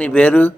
నీ పేరు?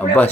అబ్బా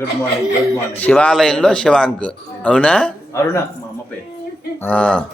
గుడ్ మార్నింగ్ గుడ్ మార్నింగ్ శివాలయంలో శివాంక్. అవునా? అరుణ మా అమ్మ పేరు. ఆ.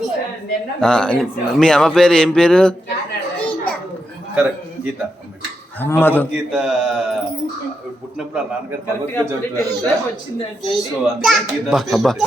ఆ, మీ అమ్మ పేరు ఏం పేరు? కరెక్ట్ గీత. అమ్మదు గీత పుట్టినప్పుడు ఆ నాన్నగారు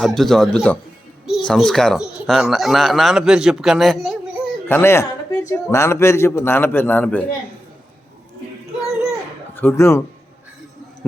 అద్భుతం అద్భుతం. సంస్కారం. ఆ, నా- నా- నాన్న పేరు చెప్పు కన్నయ్య కన్నయ్య నాన్న పేరు చెప్పు నాన్న పేరు నాన్న పేరు. చూడు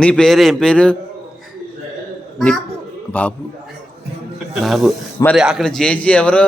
నీ పేరు ఏం పేరు? నీ బాబు. బాబు? మరి అక్కడ జేజీ ఎవరు?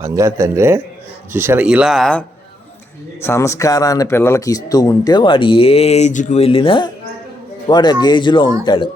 బంగారు తండ్రి. చూసారా ఇలా సంస్కారాన్ని పిల్లలకి ఇస్తూ ఉంటే వాడు ఏ ఏజ్కి వెళ్ళినా వాడు ఆ గేజ్లో ఉంటాడు.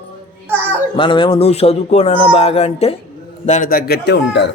మనమేమో నువ్వు చదువుకోనా బాగా అంటే దానికి తగ్గట్టే ఉంటారు.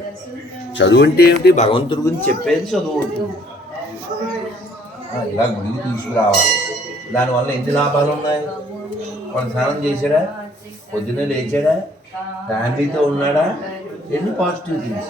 చదువు అంటే ఏమిటి? భగవంతుడి గురించి చెప్పేది చదువు. అవుతుంది ఇలా గుడికి తీసుకురావాలి. దానివల్ల ఎన్ని లాభాలు ఉన్నాయి? వాడు స్నానం చేశాడా? పొద్దున్నే లేచాడా? ఫ్యామిలీతో ఉన్నాడా? ఎన్ని పాజిటివ్ థింగ్స్.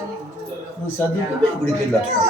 నువ్వు చదువుకునే గుడికి వెళ్ళొస్తావు.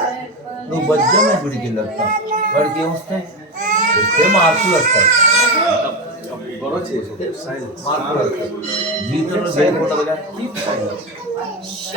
నువ్వు బద్దమే గుడికి వెళ్ళొస్తావు. వాడికి ఏమొస్తాయి వస్తే మార్కులు వస్తాయి. గొడవ జీవితంలో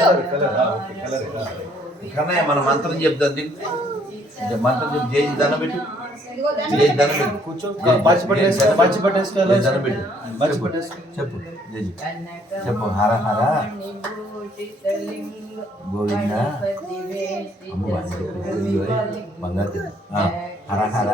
ఓకే కలర్ కన్నయ్య మన మంత్రం చెప్తాం దిగు ఇంకా మంత్రం చెప్పి జేజీ దండం పెట్టు. దండం పెట్టు. కూర్చో. బాచి పట్టేసుకో బాచి పట్టేసుకో జేజీ దండం పెట్టు. చెప్పు. పట్టేసుకో. చెప్పు జేజీ చెప్పు. హర హర. గోవింద. బంగారు హర హర.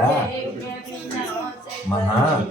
మహా.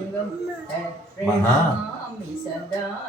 మహా.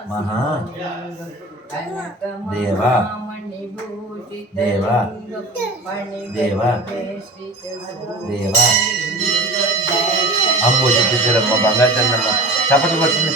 మహా. దేవ. దేవ. దేవ. దేవ. అమ్మో చెప్పేసారమ్మ బంగారు తిన్నమ్మ చప్పట్లు పట్టింది.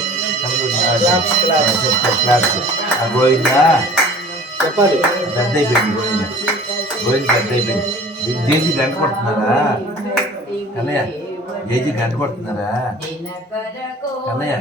ఆ, గోవిందా? చెప్పాలి. పెద్ద అయిపోయింది గోవింద? గోవింద పెద్ద అయిపోయింది జేజీ గంట కొడుతున్నారా? కన్నయ్య. జేజీ గంట కొడుతున్నారా కన్నయ్య.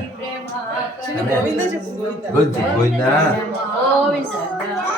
గోవిందా గోవిందా?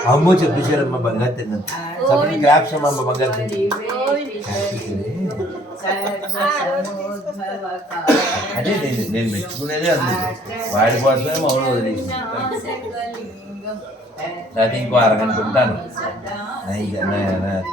అమ్మో చెప్పేశారమ్మ బంగారు తిన్నాను సపరేట్ క్లాప్స్ అమ్మ బంగారు అదే నేను నేను మెచ్చుకునేదే అందుకు. వాడి కోసమే మౌనం వదిలేసి అది ఇంకో అరగంట ఉంటాను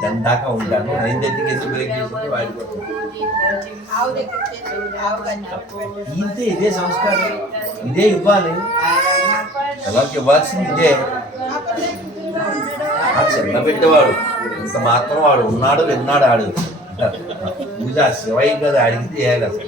టెన్ దాకా ఉంటాను నైన్ థర్టీకి ఎందుకు బ్రేక్ చేసింది వాడి ఇంతే ఇదే సంస్కారం ఇదే ఇవ్వాలి అలాగే ఇవ్వాల్సింది ఇదే ఆ చిన్న పెట్టేవాడు ఇంత మాత్రం వాడు ఉన్నాడు విన్నాడు ఆడు పూజ శివయ్య కదా అడిగితే చేయాలి అసలు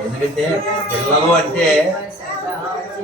ఎందుకంటే పిల్లలు అంటే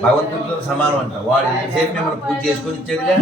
భగవంతుడితో సమానం అంట. వాడు ఎంతసేపు మిమ్మల్ని పూజ చేసుకొని ఇచ్చాడుగా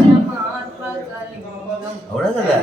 అవునా కదా?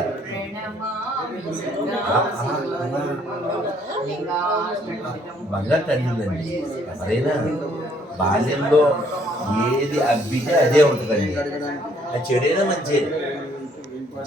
బాగా తల్లిదండి ఎవరైనా బాల్యంలో ఏది అబ్బితే అదే ఉంటుందండి. అది చెడైనా మంచిది.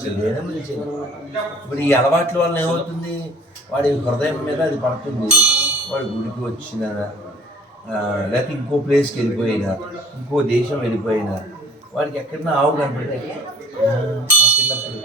చెడైనా మంచిది. ఇప్పుడు ఈ అలవాట్ల వల్ల ఏమవుతుంది? వాడి హృదయం మీద అది పడుతుంది. వాడు గుడికి వచ్చిన లేకపోతే ఇంకో ప్లేస్కి వెళ్ళిపోయినా ఇంకో దేశం వెళ్ళిపోయినా వాడికి ఎక్కడన్నా ఆవు కనపడితే మా చిన్నప్పుడు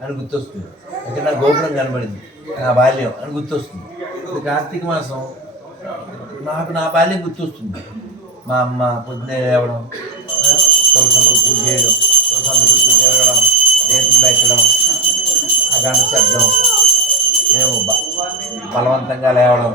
అని గుర్తొస్తుంది. ఎక్కడన్నా గోపురం కనబడింది నా బాల్యం అని గుర్తొస్తుంది. ఇప్పుడు కార్తీక మాసం నాకు నా బాల్యం గుర్తొస్తుంది. మా అమ్మ పొద్దున్నే లేవడం ఆ, తులసమ్మకు పూజ చేయడం తులసమ్మ చుట్టూ తిరగడం దీపం పెట్టడం ఆ గంట శబ్దం మేము బలవంతంగా లేవడం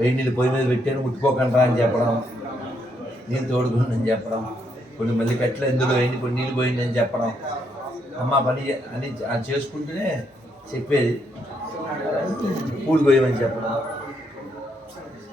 వేడి నీళ్ళు పొయ్యి మీద పెట్టాను ముట్టుకోకుండా అని చెప్పడం నేను తోడుకుందని చెప్పడం కొన్ని మళ్ళీ కట్టెలు ఎందులో వేయండి కొన్ని నీళ్ళు పోయింది అని చెప్పడం. అమ్మ పని అని అది చేసుకుంటూనే చెప్పేది. పూలు పోయమని చెప్పడం.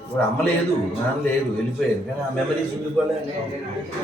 ఇప్పుడు అమ్మ లేదు నాన్న లేదు వెళ్ళిపోయారు. కానీ ఆ మెమరీస్ ఉండిపోలేదు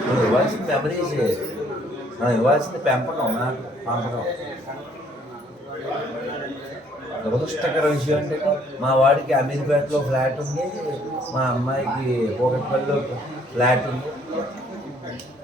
మనం ఇవ్వాల్సిన మెమరీస్ మనం ఇవ్వాల్సిన పెంపకం నాకు పెంపకం. దురదృష్టకర విషయం అంటే మా వాడికి అమీర్పేటలో ఫ్లాట్ ఉంది. మా అమ్మాయికి పోకట్పల్లిలో ఫ్లాట్ ఉంది.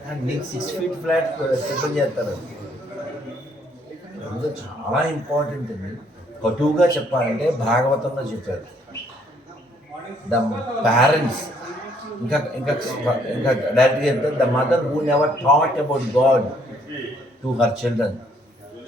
అండ్ నీకు సిక్స్ ఫీట్ ఫ్లాట్ సిద్ధం చేస్తారు. అందులో చాలా ఇంపార్టెంట్ అండి కటువుగా చెప్పాలంటే భాగవతంలో చెప్పారు. ద పేరెంట్స్ ఇంకా ఇంకా ఇంకా డైరెక్ట్గా చెప్తారు the mother who never thought about God to her children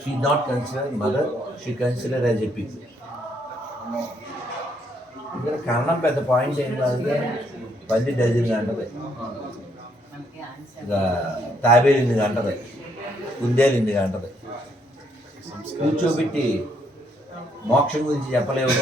she not consider mother she consider as a people ఇక్కడ కన్నడం పెద్ద పాయింట్ ఏం కాదు పది డజన్ అంటది ఇంకా తాబేలు ఇన్ని అంటది కుందేలు ఇన్ని అంటది కూర్చోబెట్టి మోక్షం గురించి చెప్పలేవు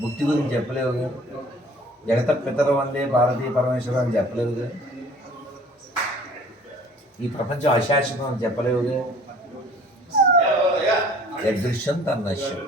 ముక్తి గురించి చెప్పలేవు జగత పితర వందే భారతీయ పరమేశ్వరం అని చెప్పలేవుగా ఈ ప్రపంచం అశాశ్వతం అని చెప్పలేవుగా యదృశ్యం తన్నశ్యం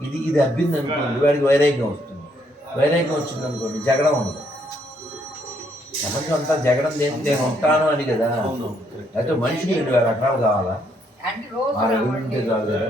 ఇది ఇది అబ్బింది అనుకోండి వాడికి వైరాగ్యం వస్తుంది. వైరాగ్యం వచ్చింది అనుకోండి జగడం ఉండదు. ప్రపంచం అంతా జగడం దేని నేను ఉంటాను అని కదా. అయితే మనిషికి రెండు వేల ఎకరాలు కావాలా? ఉంటే కాదు కదా.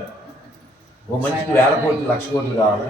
ఓ మనిషికి వేల కోట్లు లక్ష కోట్లు కావాలా?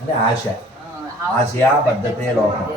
అంటే ఆశ. ఆశయా బద్ధతే లోకం.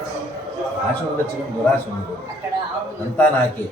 ఆశ ఉండొచ్చు దురాశ ఉండదు అంతా నాకే.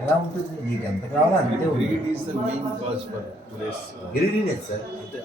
ఎలా ఉంటుంది? నీకు ఎంత కావాలో అంతే uh, గిరిడీనేది సార్ అంటే.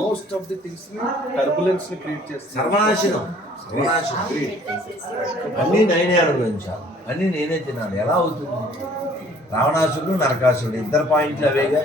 మోస్ట్ ఆఫ్ ది థింగ్స్ని టర్బులెన్స్ని క్రియేట్ చేస్తుంది. సర్వనాశనం సర్వనాశనం. అన్నీ నేనే అనుభవించాలి అన్నీ నేనే తినాలి. ఎలా అవుతుంది? రావణాసుడు నరకాసుడు ఇద్దరు పాయింట్లు అవేగా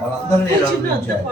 వాళ్ళందరూ నేను అనుభవించాలి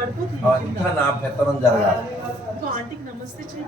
అంతా నా పెత్తనం జరగాలి. ఇంకో ఆంటీకి నమస్తే చెయ్యి.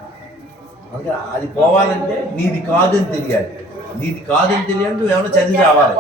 అందుకే అది పోవాలంటే నీది కాదని తెలియాలి. నీది కాదని తెలియాలి నువ్వు ఏమైనా చదివి రావాలి.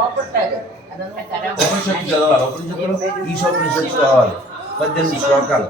ఉపనిషత్తు చదవాలి. ఉపనిషత్తులు ఈశోపనిషత్తు చదవాలి పద్దెనిమిది శ్లోకాలు.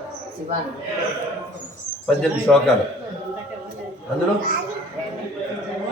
పద్దెనిమిది శ్లోకాలు. అందులో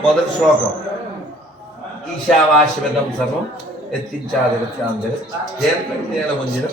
మొదటి శ్లోకం. ఈశావాశ్వతం సర్వం ఎత్తించాదిరత్యాంజలి నేల ముంజిన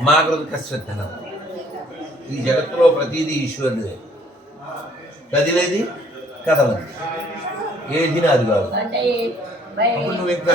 మాగృత కశ్రద్ధనం ఈ జగత్తులో ప్రతిదీ ఈశ్వరుడే కదిలేది కదలదు ఏది నాది కాదు. అప్పుడు నువ్వు ఇంకా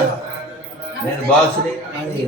నేను బాసుని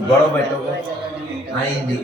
గొడవ పెట్టవు అయింది.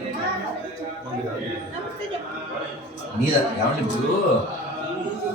మీద ఏమంటే ఇప్పుడు?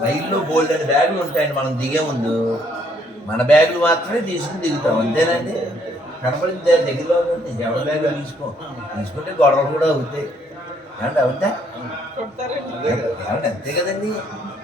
రైల్లో బోల్డ్ అని బ్యాగులు ఉంటాయండి మనం దిగే ముందు. మన బ్యాగులు మాత్రమే తీసుకుని దిగుతాం అంతేనండి? కనపడింది దగ్గరలో ఉంది ఎవరి బ్యాగులు తీసుకో? తీసుకుంటే గొడవలు కూడా అవుతాయి. ఏమంటే అవుతా ఏమంటే అంతే కదండి?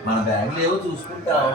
మన బ్యాగులు ఏవో చూసుకుంటాం.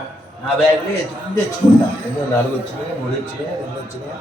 ఆ బ్యాగులు ఎత్తుకుని తెచ్చుకుంటాం. ఏదో నాలుగు వచ్చినాయి మూడు వచ్చినాయి రెండు వచ్చినాయి.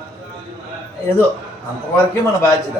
ఏదో అంతవరకే మన బాధ్యత.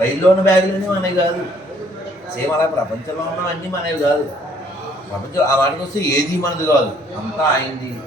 రైల్లో ఉన్న బ్యాగులన్నీ మనవి కాదు. సేమ్ అలా ప్రపంచంలో ఉన్నవన్నీ మనవి కాదు. ప్రపంచం ఆ వాటికి వస్తే ఏది మనది కాదు. అంతా అయింది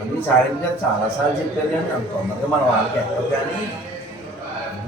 అందుకే సాయం గారు చాలాసార్లు చెప్పారు కానీ అంత తొందరగా మన వాళ్ళకి ఎక్కదు కానీ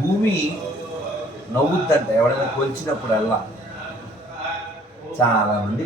భూమి నవ్వుద్దంట. ఎవడైనా కొలిచినప్పుడల్లా. చాలా మంది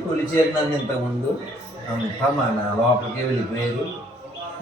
నన్ను ఇంతకుముందు. అంతా మన లోపలికే వెళ్ళిపోయారు.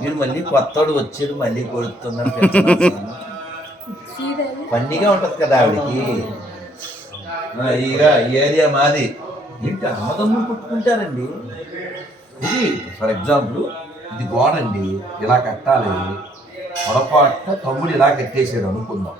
మీరు మళ్ళీ కొత్తోడు వచ్చారు మళ్ళీ కొడుతున్నారు తెలుసుకున్నాను. ఉంటుంది కదా ఆవిడకి. ఆ, ఇక ఈ ఏరియా మాది. ఏంటి అమ్మదమ్ములు పుట్టుకుంటారండి ఇది ఫర్ ఎగ్జాంపుల్ ఇది గోడ అండి ఇలా కట్టాలి. పొరపాటున తమ్ముడు ఇలా కట్టేసాడు అనుకుందాం.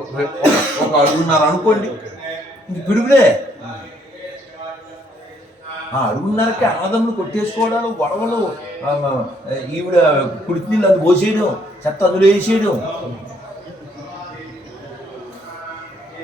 ఒక- ఒక అడుగున్నారు అనుకోండి. ఇంక పిడుగులే. ఆ అడుగున్నరకి అన్నదమ్ములు కొట్టేసుకోవడాలు గొడవలు ఈవిడ కుడితి నీళ్ళు అది పోసేయడం చెత్త అందులో వేసేయడం.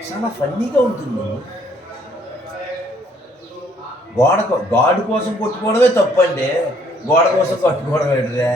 చాలా ఫన్నీగా ఉంటుంది. గోడ గాడు కోసం కొట్టుకోవడమే తప్పండి. గోడ కోసం కొట్టుకోవడం ఏంటరే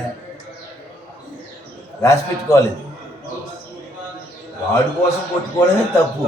రాసి పెట్టుకోవాలి. గాడు కోసం కొట్టుకోవడమే తప్పు.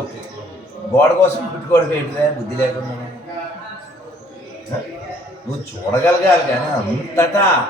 గోడ కోసం కొట్టుకోవడం ఏంటిదే? బుద్ధి లేకుండా. నువ్వు చూడగలగాలి కానీ అంతటా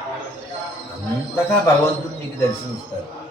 అంతటా భగవంతుడు నీకు దర్శనమిస్తాడు.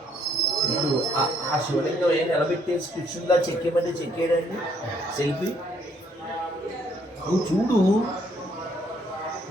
ఇప్పుడు ఆ- శివలింగం ఏం నిలబెట్టేసి కృష్ణులా చెక్కేమంటే చెక్కేడండి సెల్ఫీ. నువ్వు చూడు.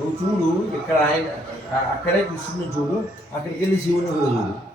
నువ్వు చూడు. ఇక్కడ ఆయన అక్కడే కృష్ణుని చూడు. అక్కడికి వెళ్ళి శివుని కూడా చూడు.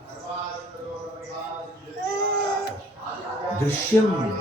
దృశ్యం.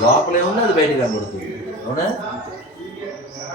లోపలే ఉంది అది బయట కనబడుతుంది. అవునా?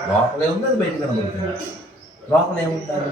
లోపలే ఉంది అది బయట కనబడుతుంది. లోపల ఏముంటారు?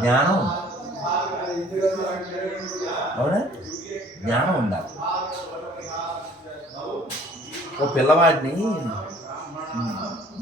జ్ఞానం అవునా? జ్ఞానం ఉండాలి. ఓ పిల్లవాడిని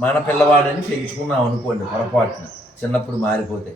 మన పిల్లవాడని చేయించుకున్నాం అనుకోండి పొరపాటున చిన్నప్పుడు మారిపోతే.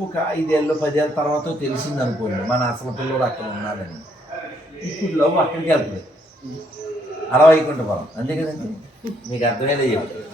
ఒక ఐదేళ్ళు పదేళ్ళ తర్వాత తెలిసింది అనుకోండి మన అసలు పిల్లడు అక్కడ ఉన్నాడని. ఇప్పుడు లవ్ అక్కడికి వెళ్తుంది అలా వైకుంఠపురం అంతే కదండి మీకు అర్థమయ్యేదే చెప్తారు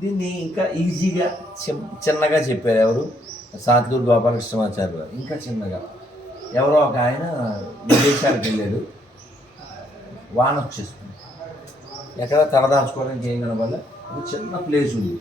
దీన్ని ఇంకా ఈజీగా చిన్నగా చెప్పారు ఎవరు? సాత్లూరు గోపాలకృష్ణమాచార్య గారు. ఇంకా చిన్నగా. ఎవరో ఒక ఆయన విదేశాలకు వెళ్ళాడు. వాన వచ్చేస్తుంది ఎక్కడ తలదాచుకోవడానికి ఏం కనబడాల. ఒక చిన్న ప్లేస్ ఉంది.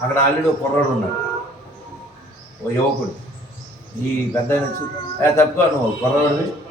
అక్కడ ఆల్రెడీ ఒక కుర్రాడు ఉన్నాడు. ఓ యువకుడు. ఈ పెద్ద ఆయన వచ్చి నువ్వు కుర్రాడు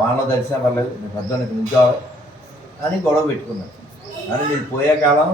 వానలో తెలిసినా పర్లేదు నేను పెద్ద ఇక్కడ నుంచోవాలి అని గొడవ పెట్టుకున్నాను అని మీరు పోయే కాలం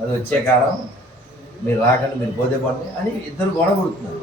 అది వచ్చే కాలం మీరు రాకండి మీరు పోతే పండి అని ఇద్దరు గొడవ కొడుతున్నారు.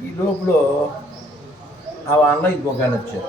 ఈ లోపల ఆ వానలో ఇంకొక ఆయన వచ్చారు.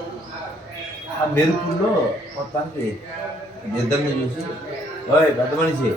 ఆ మెరుపుల్లో మొత్తానికి ఇద్దరిని చూసి ఓయ్ పెద్ద మనిషి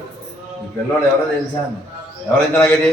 ఈ పిల్లోడు ఎవరో తెలుసా? అని ఎవరైతే నాగడి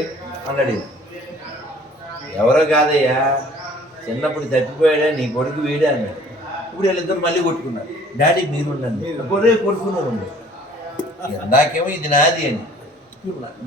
అన్నాడు ఎవరో కాదయ్యా చిన్నప్పుడు తప్పిపోయాడా నీ కొడుకు వీడే అన్నాడు. ఇప్పుడు వీళ్ళిద్దరు మళ్ళీ కొట్టుకున్నారు. డాడీ మీరు ఉండండి. కొరే కొట్టుకున్నారు ఇందాకేమో ఇది నాది అని.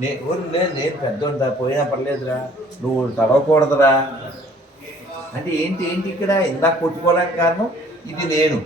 నేను నేను పెద్దోందా పోయినా పర్లేదురా. నువ్వు తడవకూడదురా. అంటే ఏంటి ఏంటి ఇక్కడ? ఇందాక కొట్టుకోవడానికి కారణం ఇది నేను.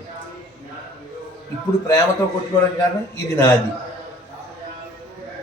ఇప్పుడు ప్రేమతో కొట్టుకోవడానికి కారణం ఇది నాది.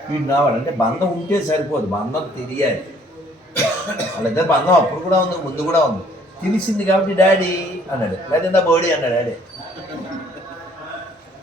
వీడు నావాడు అంటే బంధం ఉంటే సరిపోదు. బంధం తెలియాలి. వాళ్ళిద్దరు బంధం అప్పుడు కూడా ఉంది ముందు కూడా ఉంది. తెలిసింది కాబట్టి డాడీ అన్నాడు లేదా బోడీ అన్నాడు డాడీ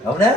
అవునా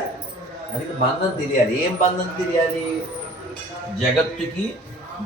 అందుకే బంధం తెలియాలి ఏం బంధం తెలియాలి జగత్తుకి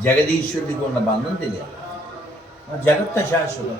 జగదీశ్వరుడికి ఉన్న బంధం తెలియాలి జగత్ శాశ్వతం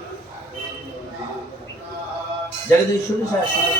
జగదీశ్వరుడు శాశ్వతం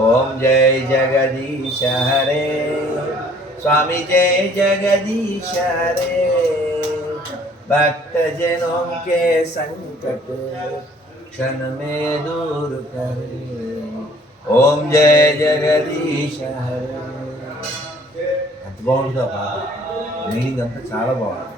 ఓం జయ జగదీశ హరే స్వామి జయ జగదీశ హరే भक्त जनों के संकट क्षण में दूर करे ఓం జయ జగదీశ హరే అంత బాగుంటుందో పాట మీనింగ్ అంతా చాలా బాగుంది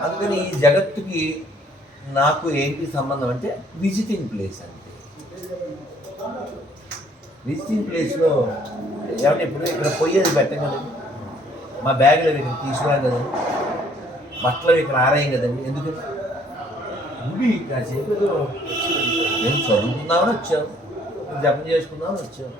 అందుకని ఈ జగత్తుకి నాకు ఏంటి సంబంధం అంటే విజిటింగ్ ప్లేస్ అంతే విజిటింగ్ ప్లేస్లో ఏమంటే ఇప్పుడు ఇక్కడ పొయ్యేది పెట్టం కదండి మా బ్యాగులు అవి ఇక్కడ తీసుకురాం కదండి బట్టలు ఇక్కడ ఆరాయం కదండి. ఎందుకు? గుడి కాసేపు నేను చదువుకుందామని వచ్చాం జపం చేసుకుందామని వచ్చాం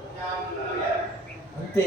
అంతే.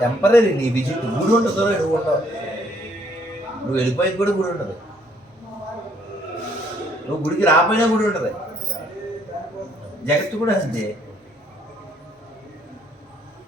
టెంపరీ నీ విజిట్ గుడి ఉండదు నువ్వు ఉండవు నువ్వు వెళ్ళిపోయి కూడా గుడి ఉండదు. నువ్వు గుడికి రాపోయినా గుడి ఉంటుంది జగత్తు కూడా అంతే.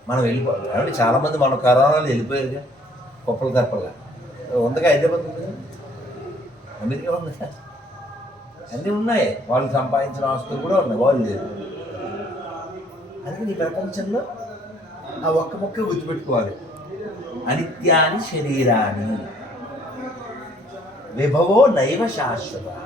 మనం వెళ్ళిపో కాబట్టి చాలామంది మన కరోనాలు వెళ్ళిపోయారుగా కుప్పలు తప్పలుగా ఉందిగా హైదరాబాద్ ఉంది? అమెరికా ఉందిగా అన్నీ ఉన్నాయి. వాళ్ళు సంపాదించిన ఆస్తులు కూడా ఉన్నాయి. వాళ్ళు లేదు అందుకని ఈ ప్రపంచంలో ఆ ఒక్క మొక్క గుర్తుపెట్టుకోవాలి. అనిత్యాని శరీరాన్ని విభవో నైవ శాశ్వత.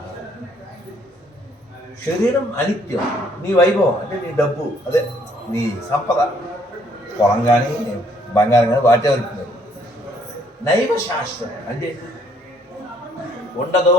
శరీరం అనిత్యం. నీ వైభవం అంటే నీ డబ్బు అదే నీ సంపద. పొలం కానీ బంగారం కానీ వాటే వరకు నైవ శాశ్వత. అంటే ఉండదు.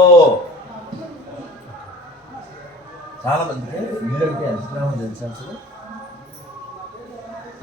చాలా మంది ఇల్లు అంటే ఎంత తెలుసా అసలు?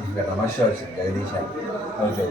ఇంకా సమస్య వచ్చింది జగదీశ. ఓకే.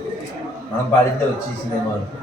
మనం పాడితే వచ్చేసిందేమో అనుకో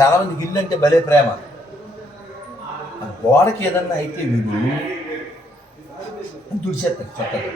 చాలా మందికి ఇల్లు అంటే భలే ప్రేమ. ఆ గోడకి ఏదన్నా అయితే వీడు తుడిచేస్తారు చక్కగా.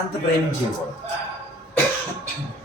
అంత ప్రేమించేవాడు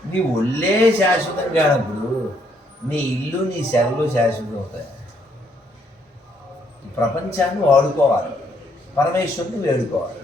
నీ ఒళ్ళే శాశ్వతం కానప్పుడు నీ ఇల్లు నీ సెల్లు శాశ్వతం అవుతాయి. ప్రపంచాన్ని వాడుకోవాలి. పరమేశ్వరుని వేడుకోవాలి.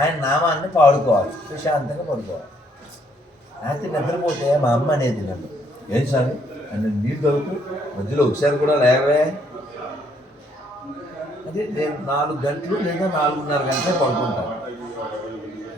ఆయన నామాన్ని పాడుకోవాలి. ప్రశాంతంగా పడుకోవాలి. రాత్రి నిద్రపోతే మా అమ్మ అనేది నన్ను ఏం స్వామి? నన్ను నీళ్ళు తగ్గుతూ మధ్యలో ఒకసారి కూడా లేవే అదే నేను నాలుగు గంటలు లేదా నాలుగున్నర గంటలే పడుకుంటాను.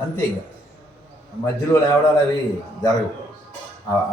అంతే ఇంకా. మధ్యలో లేవడాలు అవి జరగవు.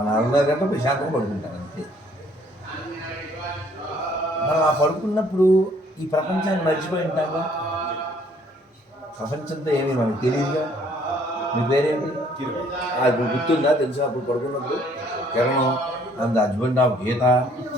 నాలుగున్నర గంటలు ప్రశాంతంగా పడుకుంటాను అంతే. మనం ఆ పడుకున్నప్పుడు ఈ ప్రపంచాన్ని మర్చిపోయి ఉంటాగా ప్రపంచంతో ఏమీ మనకు తెలియదుగా. మీ పేరేంటి? అది గుర్తుందా తెలుసా? అప్పుడు పడుకున్నప్పుడు కిరణం and husband of Geetha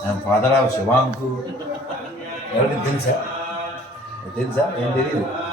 and father of శివాంకు. ఎవరికి తెలుసా? తెలుసా? ఏం తెలియదు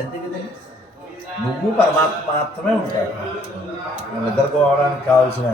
అంతే కదండి నువ్వు పరమాత్మ మాత్రమే ఉంటారు నిద్రపోవడానికి కావాల్సిన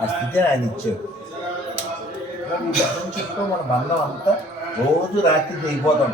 ఆ స్థితి ఆయన ఇచ్చాడు. ప్రపంచంతో మన బంధం అంతా రోజు రాత్రి తెగిపోతాం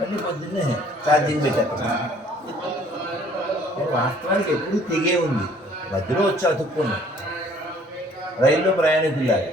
మళ్ళీ పొద్దున్నే ఛార్జింగ్ పెట్టేస్తాం. వాస్తవానికి ఎప్పుడు తెగే ఉంది. మధ్యలో వచ్చి అతుక్కుంది. రైల్లో ప్రయాణికులాగా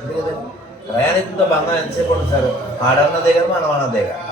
అంతే కదండి ప్రయాణికులతో బంధం ఎంతసేపు ఉంటుంది సార్? ఆడన్నదే కదా మనం అన్నదే కదా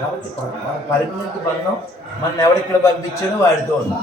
కాబట్టి మన పరిమితి బంధం మన ఎవరిక్కడ పంపించాడో వాడితో ఉంది.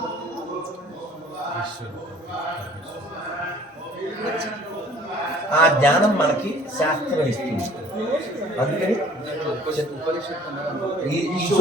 ఆ జ్ఞానం మనకి శాస్త్రం ఇస్తుంది. అందుకని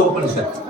ఉపనిషత్తు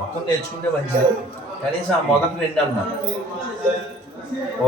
మొత్తం నేర్చుకుంటే మంచిది కనీసం ఆ మొదటి రెండు అన్నాను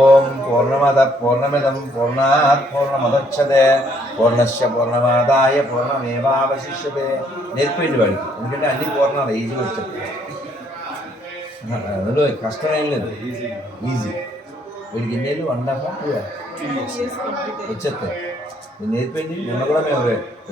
ఓం పూర్ణమద పూర్ణమిదం పూర్ణాత్ పూర్ణమదచ్చదే పూర్ణశ్య పూర్ణమాదాయ పూర్ణమేవావశిష్యతే. నేర్పిండి వాడికి ఎందుకంటే అన్ని పూర్ణాలు ఈజీ వచ్చాయి. అందులో కష్టం ఏం లేదు ఈజీ వీడికి ఎన్నేళ్ళు వన్ అండ్ హాఫ్ వచ్చేస్తాయి. నేను నేర్పింది నిన్న కూడా మేము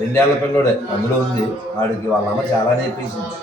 రెండేళ్ళ పిల్లోడే అందులో ఉంది. వాడికి వాళ్ళ అమ్మ చాలా నేర్పించింది.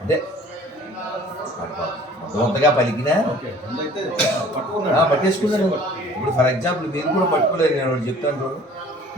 అంటే అంతగా పలికినా పట్టేసుకున్నాను ఇప్పుడు ఫర్ ఎగ్జాంపుల్ మీరు కూడా పట్టుకోలేరు నేను చెప్తాను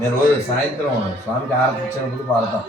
నేను రోజు సాయంత్రం స్వామికి ఆరతి ఇచ్చినప్పుడు పాడతాం.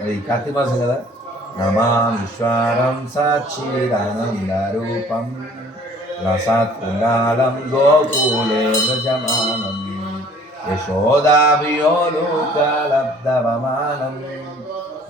అది కార్తీక మాసం కదా. నమా విశ్వారం సాక్షిరానంద రూపం. రసాత్ కుండాలం గోకులే వ్రజమానం. యశోదాభియోలూకలబ్ధవమానం.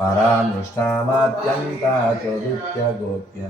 పరానుష్ఠామాత్యంత చదుత్య గోప్య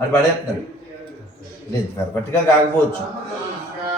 అని పడేస్తున్నాడు లేదు పర్ఫెక్ట్గా కాకపోవచ్చు.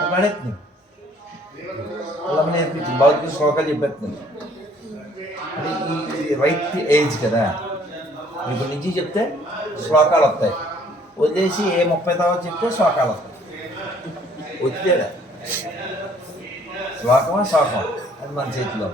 అది పడేస్తున్నాడు అలా నేర్పించి భౌతిక శ్లోకాలు చెప్పేస్తున్నాడు అంటే ఈ రైట్ ఏజ్ కదా. ఇప్పుడు నుంచి చెప్తే శ్లోకాలు వస్తాయి. వదిలేసి ఏ ముప్పై తర్వాత చెప్తే శ్లోకాలు వస్తాయి. వచ్చేదా శ్లోకమా శ్లోకం అది మన చేతిలో.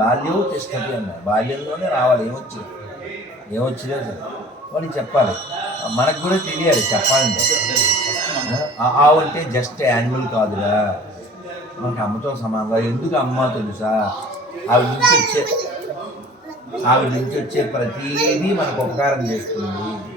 బాల్యం తిష్టది అన్నారు. బాల్యంలోనే రావాలి. ఏమొచ్చు ఏమొచ్చిలేదు వాడికి చెప్పాలి. మనకు కూడా తెలియాలి చెప్పాలంటే. ఆవు అంటే జస్ట్ యానిమల్ కాదురా. మనకి అమ్మతో సమానంగా ఎందుకు అమ్మ తెలుసా? ఆవిడ నుంచి వచ్చే ఆవిడ నుంచి వచ్చే ప్రతిదీ మనకు ఉపకారం చేస్తుంది.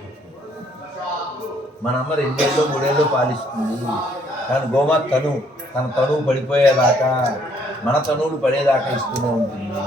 మన అమ్మ రెండేళ్ళు మూడేళ్ళు పాలిస్తుంది. కానీ గోమాత తను తన తనువు పడిపోయేదాకా మన తనువులు పడేదాకా ఇస్తూనే ఉంటుంది.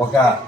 ఒక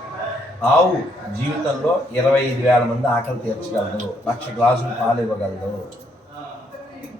ఆవు జీవితంలో ఇరవై ఐదు వేల మంది ఆకలి తీర్చగలదు లక్ష గ్లాసులు పాలు ఇవ్వగలదు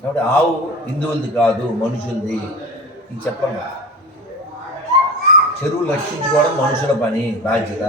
కాబట్టి ఆవు హిందువులది కాదు మనుషులది. ఇది చెప్పండి. చెరువులు రక్షించుకోవడం మనుషుల పని బాధ్యత.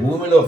భూమిలో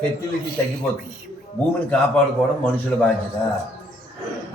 ఫెర్టిలిటీ తగ్గిపోతుంది. భూమిని కాపాడుకోవడం మనుషుల బాధ్యత.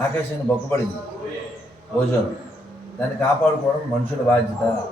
ఆకాశాన్ని బొక్కబడింది. ఓజోన్. దాన్ని కాపాడుకోవడం మనుషుల బాధ్యత.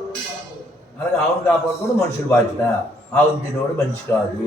అలాగే ఆవును కాపాడుకోవడం మనుషుల బాధ్యత. ఆవును తినేవాడు మనిషి కాదు.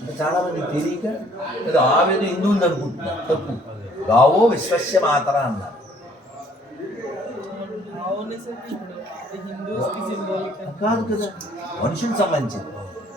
అంటే చాలా మంది తెలియక ఏదో ఆవేదో హిందువులు అనుకుంటున్నారు తప్పు. గావో విశ్వస్య మాతర అన్నారు. కాదు కదా. మనుషులకు సంబంధించింది.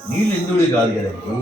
నీళ్ళు హిందువుడి కాదు కదండి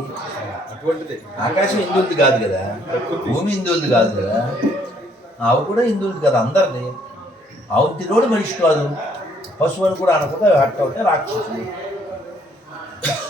అటువంటిది. ఆకాశం హిందువులది కాదు కదా. భూమి హిందువులది కాదు కదా. ఆవు కూడా హిందువులది కదా అందరిది. ఆవు తినోడు మనిషి కాదు. పశువుని కూడా అనకుండా హట్ అవుతే రాక్షసుడు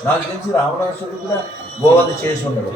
నాకు తెలిసి రావణాసుడు కూడా గోవధ చేసి ఉండడు.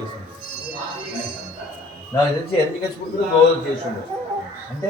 నాకు తెలిసి ఎందుకు కూడా గోవధ చేసి ఉండడు. అంటే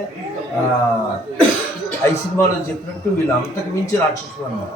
ఐ సినిమాలో చెప్పినట్టు వీళ్ళు అంతకు మించి రాక్షసులు అన్నమాట.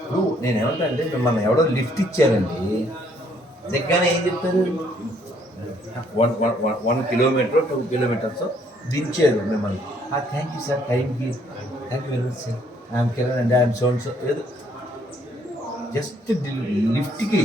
ఇప్పుడు నేను ఏమంటా అంటే మిమ్మల్ని ఎవడో లిఫ్ట్ ఇచ్చారండి. దిగ్గానే ఏం చెప్తారు? One one- one kilometer two kilometers దించారు మిమ్మల్ని. Thank you sir thank you thank you very much sir I'm Kiran and I'm son so ఏదో జస్ట్ లిఫ్ట్కి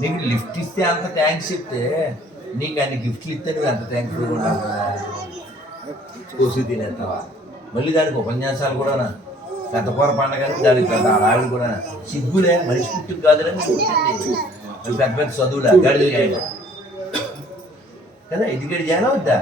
నీకు లిఫ్ట్ ఇస్తే అంత థ్యాంక్స్ ఇస్తే నీకు అన్ని గిఫ్ట్లు ఇస్తే నువ్వు అంత థ్యాంక్స్ కోసి తినేస్తావా? మళ్ళీ దానికి ఉపన్యాసాలు కూడా పెద్దకూర పండగ దానికి పెద్ద ఆవిడ కూడా సిగ్గులే మనిషి పుట్టుకు కాదులే పుట్టింది. పెద్ద పెద్ద చదువులే గడిలు కదా? ఎడ్యుకేట్ చేయాలా వద్దా?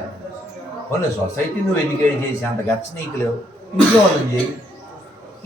ఓన్లీ సొసైటీ నువ్వు ఎడ్యుకేట్ చేసి అంత గచ్చ నీకు లేవు ఇంట్లో వాళ్ళని చేయి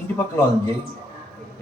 ఇంటి పక్కల వాళ్ళని చేయి.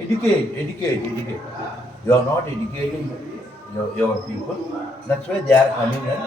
Educate educate educate. You are not educating your people that's why they are coming and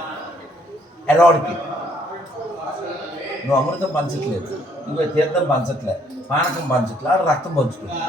నువ్వు అమృతం పంచట్లేదు. నువ్వు తీర్థం పంచట్లే. పానకం పంచట్లే. రక్తం పంచుతుంది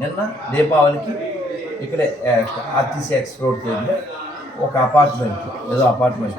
నిన్న దీపావళికి ఇక్కడే ఆర్టీసీ ఎక్స్ రోడ్ ఒక అపార్ట్మెంట్ ఏదో అపార్ట్మెంట్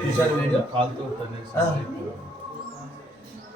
చూసారు వీడియో?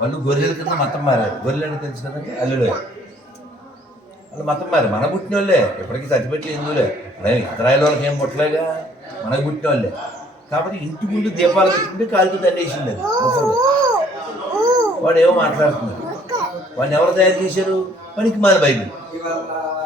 వాళ్ళు గొర్రెల కింద మతం మారారు. గొర్రెలు తెలుసు కదండి? అల్లుడే. వాళ్ళు మతం మారు మన పుట్టిన వాళ్ళే ఇప్పటికీ చచ్చిపెట్టి హిందువులే. అదే ఇతరాయిల వాళ్ళకి ఏం పుట్టలేగా? మనకు పుట్టిన వాళ్ళే కాబట్టి ఇంటి ముందు దీపాలు పెట్టుకుంటే కాలుతో దండేసింది అది. వాడు ఏమో మాట్లాడుతున్నాడు. వాడిని ఎవరు తయారు చేశారు? పనికి మాన బైబిల్.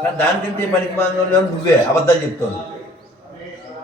కానీ దానికంటే పనికి మాన వాళ్ళు నువ్వే. అబద్ధాలు చెప్తావు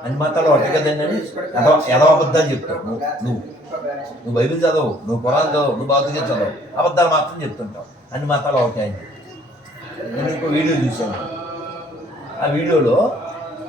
అన్ని మతాలు ఒకటే కదండి అని ఎదవ ఎదవ అబద్ధాలు చెప్తావు నువ్వు నువ్వు నువ్వు బైబిల్ చదవు నువ్వు పొలాలు చదవు నువ్వు భౌతిక చదవు అబద్ధాలు మాత్రం చెప్తుంటావు. అన్ని మతాలు ఒకటే అని నేను ఇంకో వీడియో చూశాను. ఆ వీడియోలో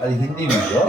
అది హిందీ వీడియో.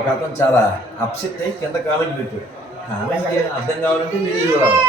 ఒక అతను చాలా అప్సెట్ అయ్యి కింద కామెంట్ పెట్టాడు. కామెంట్ అర్థం కావాలంటే వీడియో చూడాలి.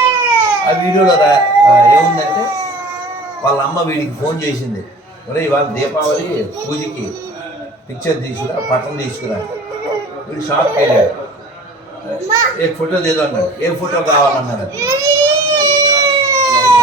ఆ వీడియోలో రా- ఏముందంటే వాళ్ళ అమ్మ వీడికి ఫోన్ చేసింది. ఒరే ఇవాళ దీపావళి పూజకి పిక్చర్ తీసుకురా పట్టం తీసుకురా. వీడు షాప్కి వెళ్ళాడు ఏ ఫోటో ఏదో అన్నాడు. ఏ ఫోటో కావాలన్నాడు?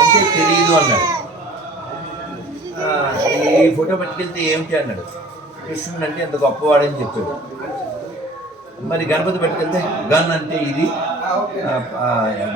అంటే తెలియదు అన్నాడు. ఈ ఫోటో పట్టుకెళ్తే ఏమిటి అన్నాడు. కృష్ణుడు అంటే ఎంత గొప్పవాడని చెప్పాడు. మరి గణపతి పట్టుకెళ్తే గన్ అంటే ఇది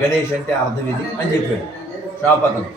గణేష్ అంటే అర్థం ఇది అని చెప్పాడు. షాప్ అతను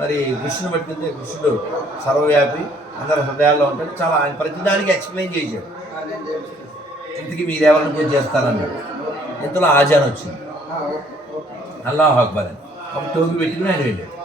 మరి కృష్ణుడు పట్టుకెళ్తే కృష్ణుడు సర్వవ్యాపి అందరి హృదయాల్లో ఉంటాడు. చాలా ఆయన ప్రతిదానికి ఎక్స్ప్లెయిన్ చేశాడు. ఇంతకీ మీరు ఎవరిని పూజ చేస్తారన్నాడు ఇంతలో ఆజాన్ వచ్చింది. అల్లాహ్ అక్బర్ అని. ఒక టోపీ పెట్టుకుని ఆయన వెళ్ళాడు.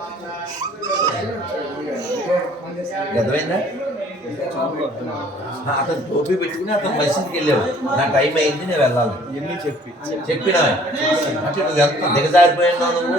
ఆ, అతను టోపీ పెట్టుకుని అతను మసీద్కి వెళ్ళాడు. నా టైం అయింది నేను వెళ్ళాలి. చెప్పి. చెప్పినా? అంటే నువ్వు ఎంత దిగజారిపోయినావు నువ్వు?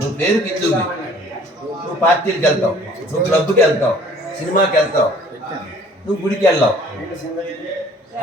నువ్వు పేరు హిందువువి నువ్వు పార్టీలకు వెళ్తావు. నువ్వు క్లబ్కి వెళ్తావు. సినిమాకి వెళ్తావు. నువ్వు గుడికి వెళ్ళావు.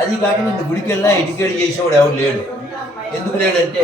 అది కాక నిన్ను గుడికి వెళ్ళినా ఎడ్యుకేట్ చేసేవాడు ఎవడు లేడు. ఎందుకు లేడంటే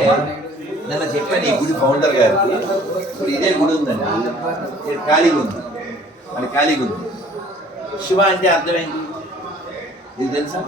నిన్న చెప్పాను ఈ గుడి ఫౌండర్ గారికి ఇప్పుడు ఇదే గుడి ఉందండి. ఖాళీగా ఉంది అది ఖాళీగా ఉంది శివ అంటే అర్థమైంది ఇది తెలుసా?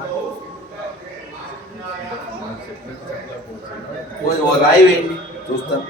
ఓ ఓ రాయి వేయండి. చూస్తాను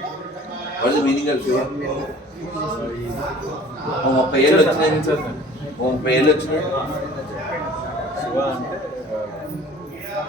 వాళ్ళు మీనింగ్ శివ. ముప్పై ఏళ్ళు వచ్చినాయి ముప్పై ఏళ్ళు వచ్చినాయి శివ అంటే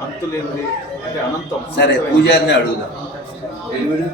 అంతులేనిది అంటే అనంతం. సరే పూజారిని అడుగుదాం. ఎలుగుడు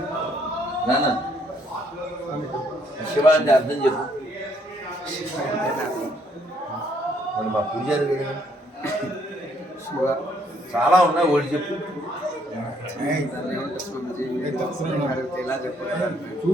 నాన్న. శివ అంటే అర్థం చెప్పు. మరి మా పూజారి కదా చాలా ఉన్నాయి ఓడి చెప్పు.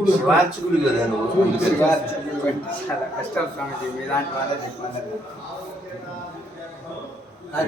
శివార్చకుడు కదా నువ్వు చాలా కష్టం స్వామిజీ మీలాంటి వాళ్ళే చెప్పాలి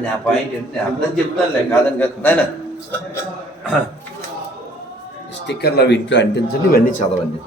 నా పాయింట్ ఏంటి నేను అర్థం చెప్తానులే కాదని కాదు నాయన స్టిక్కర్లు అవి ఇంట్లో అంటించండి ఇవన్నీ చదవండి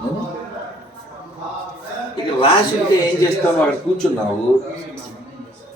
ఇక రాసి ఉంటే ఏం చేస్తావు అక్కడ కూర్చున్నావు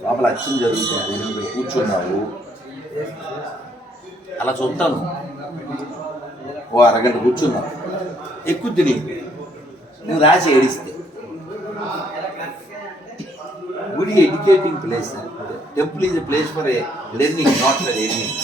లోపల అచ్చం జరుగుతుంది ఇక్కడ కూర్చున్నావు అలా చూస్తాను ఓ అరగంట కూర్చున్నావు ఎక్కుద్ది తిని. నువ్వు రాసి ఏడిస్తే. గుడి educating place temple is place for learning not for earning.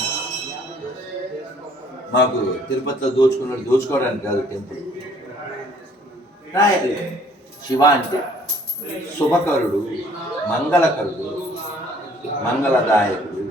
మాకు తిరుపతిలో దోచుకున్నాడు దోచుకోవడానికి కాదు టెంపుల్. రాయాలి. శివ అంటే శుభకరుడు మంగళకరుడు మంగళదాయకుడు.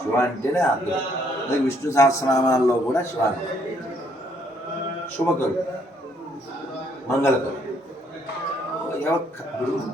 శివ అంటేనే అర్థం అలాగే విష్ణు సహస్రనామాల్లో కూడా శివ శుభకరు మంగళకరు ఎవరు ఎవ-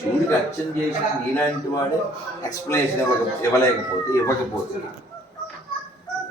శివుడికి అర్చన చేసిన నీలాంటి వాడే ఎక్స్ప్లెనేషన్ ఇవ్వక ఇవ్వలేకపోతే ఇవ్వకపోతే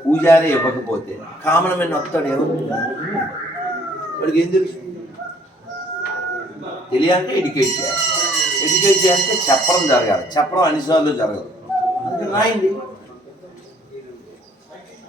పూజారి ఇవ్వకపోతే కామనమైన వస్తాడు ఎవరు? వాడికి ఏం తెలుసు? తెలియాలంటే ఎడ్యుకేట్ చేయాలి. ఎడ్యుకేట్ చేయాలంటే చెప్పడం జరగాలి. చెప్పడం అన్నిసార్లు జరగదు. అందుకని రాయండి.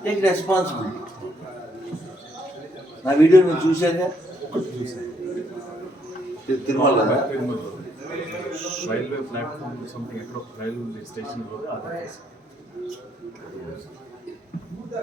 టేక్ రెస్పాన్సిబిలిటీ నా వీడియో నువ్వు చూసాగా తిరుమల రైల్వే ప్లాట్ఫామ్ సంథింగ్ ఎక్కడో రైల్వే స్టేషన్ అది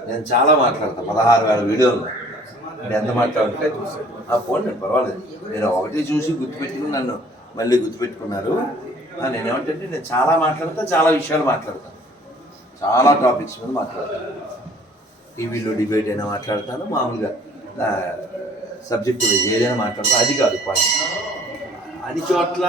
నేను చాలా మాట్లాడతా పదహారు వేల వీడియోలు. నేను ఎంత మాట్లాడుతుంటే ఆ ఫోన్ నేను పర్వాలేదు. నేను ఒకటి చూసి గుర్తుపెట్టుకుని నన్ను మళ్ళీ గుర్తుపెట్టుకున్నారు. ఆ, నేనేమంటే నేను చాలా మాట్లాడతా చాలా విషయాలు మాట్లాడతాను చాలా టాపిక్స్ మీద మాట్లాడతాను టీవీలో డిబేట్ అయినా మాట్లాడతాను మామూలుగా సబ్జెక్టు సబ్జెక్ట్ ఏదైనా మాట్లాడతాను. అది కాదు పాయింట్ అన్ని చోట్ల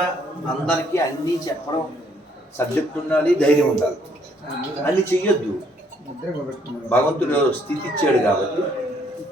అందరికీ అన్నీ చెప్పడం సబ్జెక్ట్ ఉండాలి ధైర్యం ఉండాలి. అన్ని చెయ్యొద్దు. భగవంతుడు స్థితి ఇచ్చాడు కాబట్టి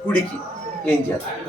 గుడికి ఏం చేస్తాను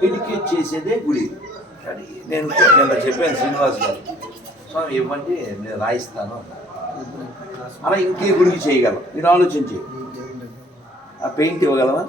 గుడికి చేసేదే గుడి. కానీ నేను నిన్న చెప్పాను శ్రీనివాస్ గారు స్వామి ఇవ్వండి నేను రాయిస్తాను అలా ఇంకే గుడికి చేయగలం. మీరు ఆలోచించి ఆ పెయింట్ ఇవ్వగలమా?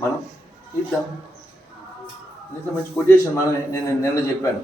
మనం ఇద్దాం. ఇంత మంచి కొటేషన్ మనం నేను నిన్న చెప్పాను.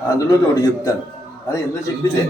అందులో ఒకటి చెప్తాను. అదే ఎందులో చెప్పిందే?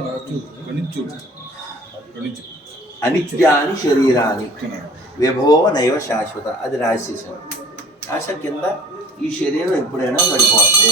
అనిత్యాని శరీరాని. విభవ నైవ శాశ్వత. అది రాసేసాను ఆశ కింద ఈ శరీరం ఎప్పుడైనా పడిపోతుంది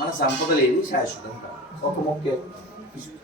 మన సంపదలు ఏవి శాశ్వతం కాదు. ఒక మొక్కే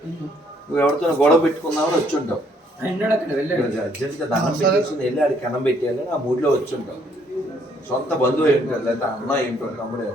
నువ్వు ఎవరితో గొడవ పెట్టుకున్నావని వచ్చి ఉంటావు అర్జెంట్గా దండం పెట్టేసి వెళ్ళి ఆడికి కన్నం పెట్టేయాలని ఆ మూడ్లో వచ్చి ఉంటావు సొంత బంధువు ఏంటో లేదా అన్న ఏంటో తమ్ముడే.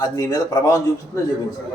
అది నీ మీద ప్రభావం చూపుతుందో చూపించాలి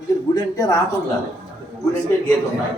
ఇక్కడ గుడి అంటే రాత ఉండాలి. గుడి అంటే గీత ఉండాలి.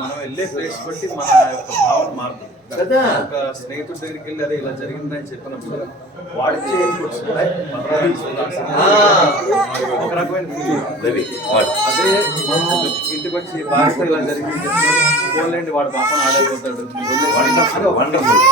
మనం వెళ్ళే ప్లేస్ బట్టి మన యొక్క భావన మారుతుంది. కదా? ఒక స్నేహితుడి దగ్గరికి వెళ్ళి అదే ఇలా జరిగిందని చెప్పినప్పుడు వాడిచ్చే ఇన్పుట్స్ ఆ. ఒక రకమైన వాడు. అదే మనం ఇంటికి వచ్చి భార్యతో ఇలా జరిగింది ఫోన్లేండి వాడు పాపం ఆడైపోతాడు. వండర్ఫుల్ వండర్ఫుల్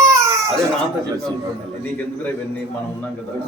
అదే నాతో చెప్తాను నీకు ఎందుకు ఇవన్నీ? మనం ఉన్నాం కదా.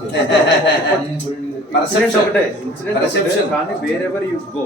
ఇన్సిడెంట్. ఒకటే. ఇన్సిడెంట్. కానీ వేరెవర్ యు గో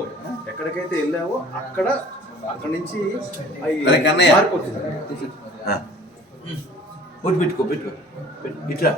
ఎక్కడికైతే వెళ్ళావో అక్కడ అక్కడ నుంచి. మారిపోతుంది. బొట్టు పెట్టుకో పెట్టుకో. పెట్టు. ఇట్లా.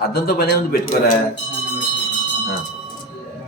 అద్దంతో పనే ఉంది పెట్టుకోరా.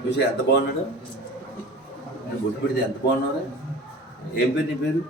చూసి ఎంత బాగున్నాడు? నేను బొట్టు పెడితే ఎంత బాగున్నారా ఏం పేరు నీ పేరు?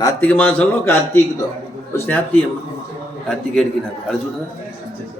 కార్తీక. మాసంలో కార్తీక్తో. ఓ స్నాప్ తీయమ్మ. కార్తీకేయుడికి నాకు అది చూడరా?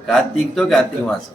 కార్తీక్తో కార్తీక మాసం.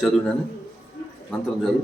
చదువు నాన్న? మంత్రం చదువు.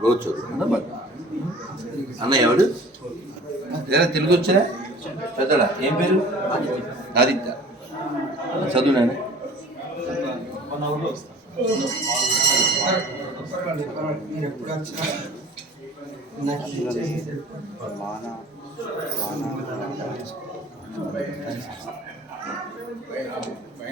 రోజు చదువుకున్నా అన్న బాగా అన్న ఎవడు? ఏదైనా తెలుగు వచ్చినా చదవడా ఏం పేరు? ఆదిత్య. చదువు నాన్న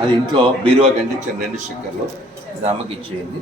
అది ఇంట్లో బీరువా కంటించాను రెండు స్టిక్కర్లు. అది అమ్మకి ఇచ్చేయండి.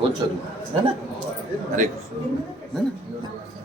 రోజు చదువు. అరే